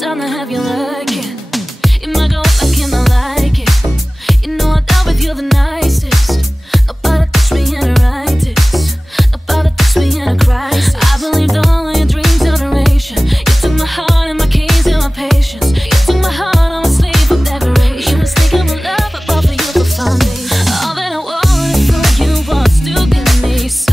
Time to have you looking.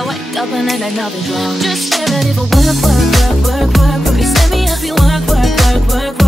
I wake up and act like nothing's wrong. Just get ready for work, work, work, work, work, work. You set me up, you work, work, work, work,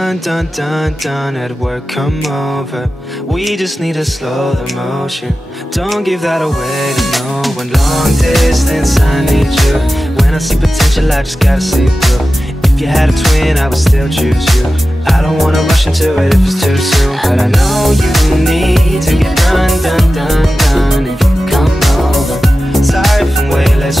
done, done, done, done at work. Come over. We just need to slow the motion. Don't give that away to no one. Long distance, I need you. When I see potential, I just gotta see through. If you had a twin, I would still choose you. I don't wanna rush into it if it's too soon. But I know you need to get done, done, done, done. If you come over, sorry if I'm way less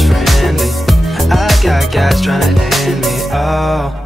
friendly. I got guys trying to end me. Oh.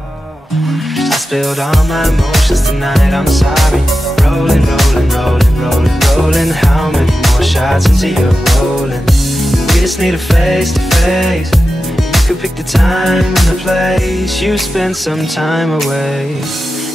Spilled all my emotions tonight, I'm sorry. Rolling, rolling, rolling, rolling, rolling. How many more shots until you're rolling? We just need a face to face. You could pick the time and the place. You spend some time away.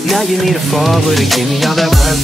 Now you need a forward to give me all that work,